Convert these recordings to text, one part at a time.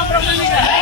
আমরা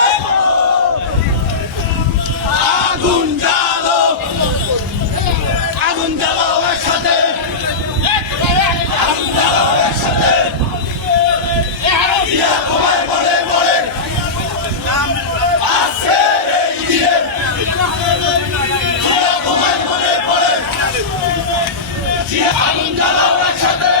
আগুন জ্বালাও একসাথে